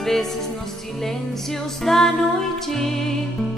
vezes nos silêncios da noite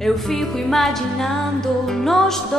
eu fico imaginando nós dois.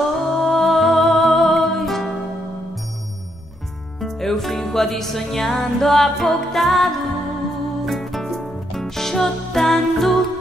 Eu fico adicionando apoctado, chotando,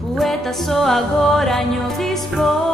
poeta só agora no depois.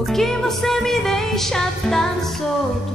Por que você me deixa tão solto?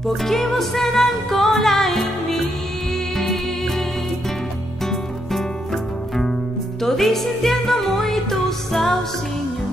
Por que você não cola em mim? Tô te sentindo muito sozinho.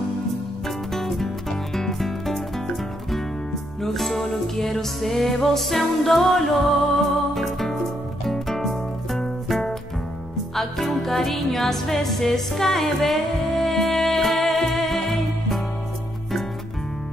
Não solo quero ser você um dolor. Carinho às vezes cai bem.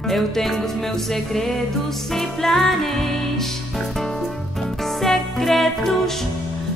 Eu tenho os meus segredos e planos. Secretos,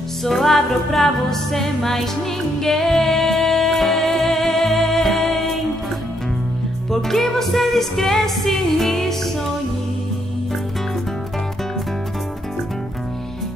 só abro pra você, mais ninguém. Porque você descresce e sonhe.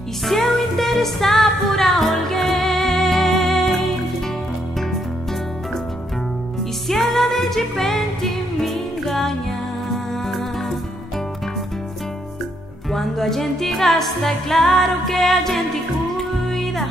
E se eu interessar por alguém? Se ela de repente me engaña? Quando a gente gasta, claro que a gente cuida.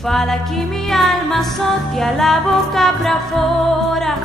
Fala que minha alma só te a boca pra fora.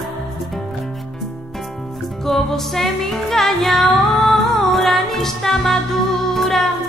Com você me engaña, ora nesta madura.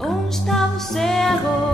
Onde está você agora?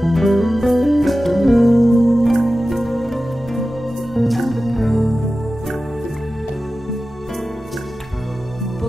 Por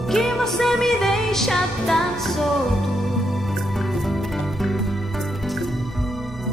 que você me deixa tão solto?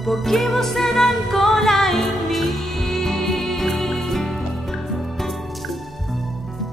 Por que você não cola em mim?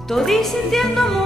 Tô sentindo muito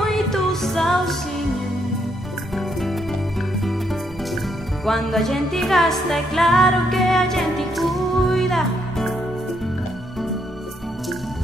Quando a gente gasta, é claro que a gente cuida.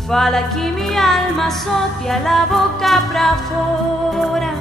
Fala que minha alma só te a boca pra fora.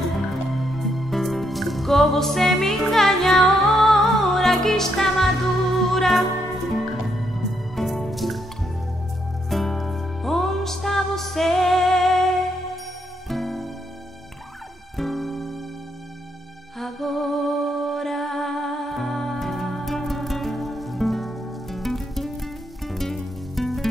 Com você me engaña, madura.